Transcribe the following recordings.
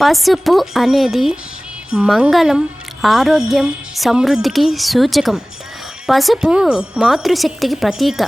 పసుపు అనేది మంగళం ఆరోగ్యం సమృద్ధికి సూచకం. పసుపు మాతృశక్తికి ప్రతీక.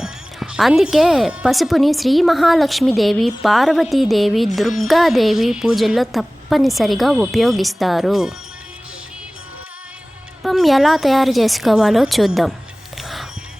అందుకే పసుపుని శ్రీ మహాలక్ష్మీదేవి పార్వతీదేవి దుర్గాదేవి పూజల్లో తప్పనిసరిగా ఉపయోగిస్తారు. దీపం ఎలా తయారు చేసుకోవాలో చూద్దాం.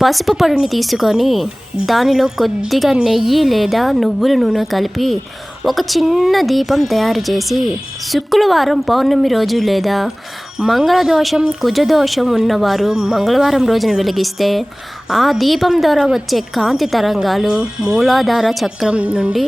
పసుపు పొడిని తీసుకొని దానిలో కొద్దిగా నెయ్యి లేదా నువ్వుల నూనె కలిపి ఒక చిన్న దీపం తయారు చేసి శుక్రవారం పౌర్ణమి రోజు లేదా మంగళదోషం కుజదోషం ఉన్నవారు మంగళవారం రోజున వెలిగిస్తే ఆ దీపం ద్వారా వచ్చే కాంతి తరంగాలు మూలాధార చక్రం నుండి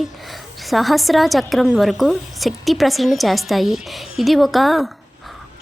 సహస్ర చక్రం వరకు శక్తి ప్రసరణ చేస్తాయి. ఇది ఒక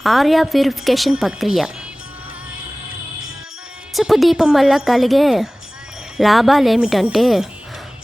ఆర్యా ప్యూరిఫికేషన్ ప్రక్రియ. పసుపు దీపం వల్ల కలిగే లాభాలు ఏమిటంటే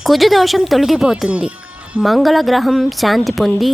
కుజదోషం తొలగిపోతుంది మంగళ గ్రహం శాంతి పొంది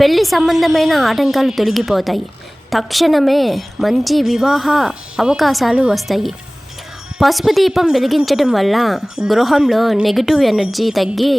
పెళ్ళి సంబంధమైన ఆటంకాలు తొలగిపోతాయి. తక్షణమే మంచి వివాహ అవకాశాలు వస్తాయి. పసుపు దీపం వెలిగించడం వల్ల గృహంలో నెగిటివ్ ఎనర్జీ తగ్గి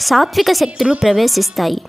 సాత్విక శక్తులు ప్రవేశిస్తాయి.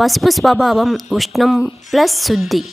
పసుపు స్వభావం ఉష్ణం ప్లస్ శుద్ధి.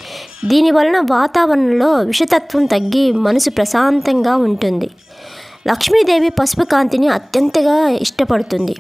దీనివలన వాతావరణంలో విషతత్వం తగ్గి మనసు ప్రశాంతంగా ఉంటుంది. లక్ష్మీదేవి పసుపు కాంతిని అత్యంతగా ఇష్టపడుతుంది.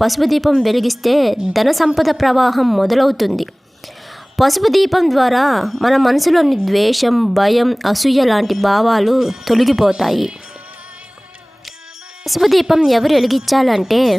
పసుపు దీపం వెలిగిస్తే ధన సంపద ప్రవాహం మొదలవుతుంది. పసుపు దీపం ద్వారా మన మనసులోని ద్వేషం భయం అసూయ లాంటి భావాలు తొలగిపోతాయి. పసుపు దీపం ఎవరు వెలిగించాలంటే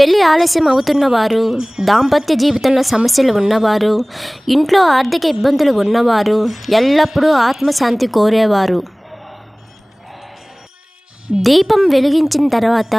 పెళ్ళి ఆలస్యం అవుతున్నవారు దాంపత్య జీవితంలో సమస్యలు ఉన్నవారు ఇంట్లో ఆర్థిక ఇబ్బందులు ఉన్నవారు ఎల్లప్పుడూ ఆత్మశాంతి కోరేవారు. దీపం వెలిగించిన తర్వాత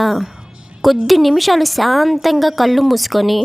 కొద్ది నిమిషాలు శాంతంగా కళ్ళు మూసుకొని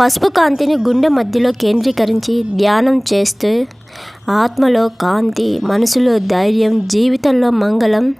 పసుపు కాంతిని గుండె మధ్యలో కేంద్రీకరించి ధ్యానం చేస్తూ ఆత్మలో కాంతి మనసులో ధైర్యం జీవితంలో మంగళం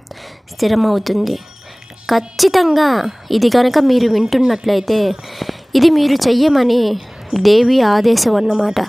స్థిరమవుతుంది. ఖచ్చితంగా ఇది కనుక మీరు వింటున్నట్లయితే ఇది మీరు చెయ్యమని దేవి ఆదేశం అన్నమాట.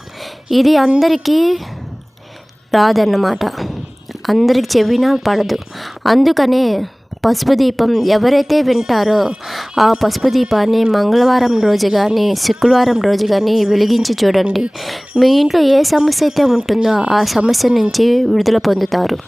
ఇది అందరికీ రాదన్నమాట. అందరికి చెవినా పడదు. అందుకనే పసుపు దీపం ఎవరైతే వింటారో ఆ పసుపు దీపాన్ని మంగళవారం రోజు కానీ శుక్రవారం రోజు కానీ వెలిగించి చూడండి. మీ ఇంట్లో ఏ సమస్య అయితే ఉంటుందో ఆ సమస్య నుంచి విడుదల పొందుతారు.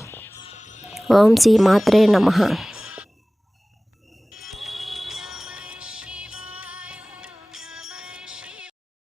ఓం శ్రీ మాత్రే నమ.